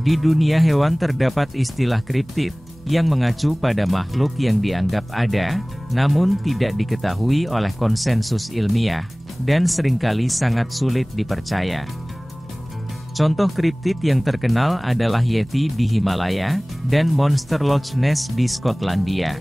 Di dunia hewan terdapat istilah kriptid, yang mengacu pada makhluk yang dianggap ada, namun tidak diketahui oleh konsensus ilmiah, dan sering kali sangat sulit dipercaya. Contoh kriptid yang terkenal adalah Yeti di Himalaya, dan Monster Loch Ness di Skotlandia.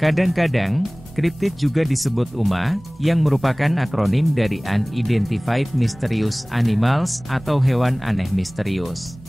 Kadang-kadang, kriptid juga disebut UMA, yang merupakan akronim dari Unidentified Mysterious Animals atau hewan aneh misterius.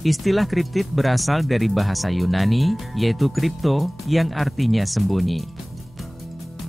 Istilah kriptid berasal dari bahasa Yunani, yaitu kripto, yang artinya sembunyi.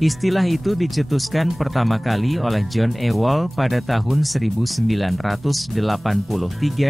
Istilah itu dicetuskan pertama kali oleh John Ewell pada tahun 1983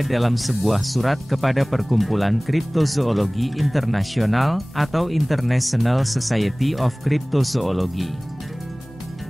dalam sebuah surat kepada Perkumpulan Kriptozoologi Internasional, atau International Society of Cryptozoology.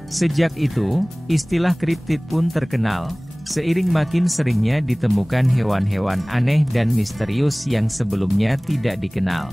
Sejak itu, istilah kriptid pun terkenal, Seiring makin seringnya ditemukan hewan-hewan aneh dan misterius yang sebelumnya tidak dikenal.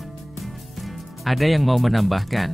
Ada yang mau menambahkan?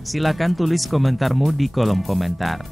Silakan tulis komentarmu di kolom komentar.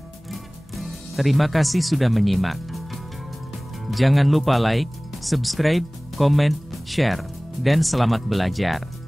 Terima kasih sudah menyimak. Jangan lupa like, subscribe, komen, share, dan selamat belajar.